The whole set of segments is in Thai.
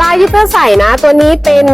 ลายที่เพื่อใส่นะ ตัวนี้เป็น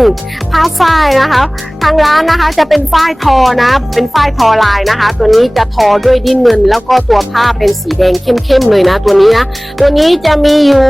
ผ้าฝ้ายนะคะ ทางร้านนะคะจะเป็นฝ้ายทอนะ เป็นฝ้ายทอลายนะคะ ตัวนี้จะทอด้วยดินเงิน แล้วก็ตัวผ้าเป็นสีแดงเข้มๆเลยนะ ตัวนี้นะตัวนี้จะมีอยู่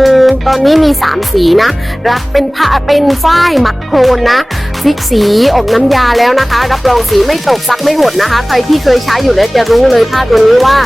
ตอนนี้มี 3 สีนะรับเป็นผ้าเป็นฝ้ายหมักโครนนะฟิกสีอบน้ำยาแล้วนะคะ รับรองสีไม่ตกซักไม่หดนะคะ ใครที่เคยใช้อยู่แล้วจะรู้เลยผ้าตัวนี้ว่า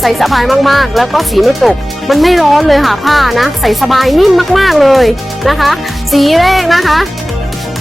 ใส่สบายมากๆ แล้วก็สีไม่ตก มันไม่ร้อนเลยค่ะผ้านะ ใส่สบายนิ่มมากๆเลย นะคะ สีแรกนะคะ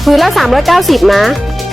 ผืนละ 390 นะ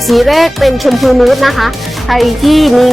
สีแรกเป็นชมพูนูดนะคะ ใครที่มี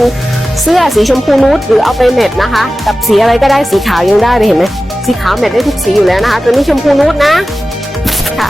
เสื้อสีชมพูนูดหรือเอาไปแมทนะคะ กับสีอะไรก็ได้สีขาวยังได้เลยเห็นไหมสีขาวแมทได้ทุกสีอยู่แล้วนะคะ ตัวนี้ชมพูนูดนะค่ะ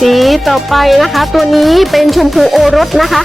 สีต่อไปนะคะ ตัวนี้เป็นชมพูโอรสนะคะ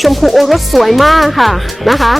ชมพูโอรสสวยมากค่ะนะคะ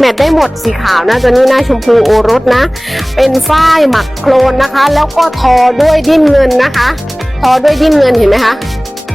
แมทได้หมดสีขาวนะตัวนี้นะชมพูโอรสนะ เป็นฝ้ายหมักโครนนะคะ แล้วก็ทอด้วยดิ้นเงินนะคะ ทอด้วยดิ้นเงินเห็นไหมคะ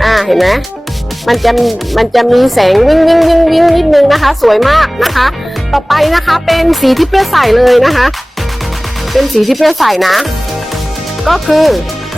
อ่าเห็นไหมมันจะมันจะมีแสงวิ่งวิ่งวิ่งวิ่งนิดนึงนะคะ สวยมากนะคะ ต่อไปนะคะเป็นสีที่เพื่อใส่เลยนะคะ เป็นสีที่เพื่อใส่นะ ก็คือ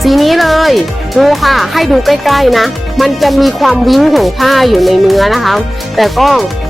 สีนี้เลย ดูค่ะ ให้ดูใกล้ๆนะ มันจะมีความวิ้งของผ้าอยู่ในเนื้อนะคะ แต่ก็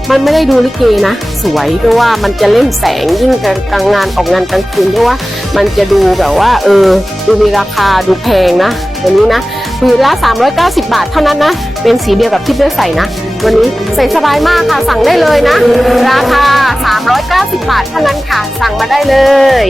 มันไม่ได้ดูลิเกนะ สวยเพราะว่ามันจะเล่นแสงยิ่งกลางงานออกงานกลางคืนเพราะว่ามันจะดูแบบว่า เออ ดูมีราคาดูแพงนะตัวนี้นะผืนละ 390 บาทเท่านั้นนะ เป็นสีเดียวกับที่เพื่อใส่นะ วันนี้ใส่สบายมากค่ะ สั่งได้เลยนะ ราคา 390 บาทเท่านั้นค่ะ สั่งมาได้เลย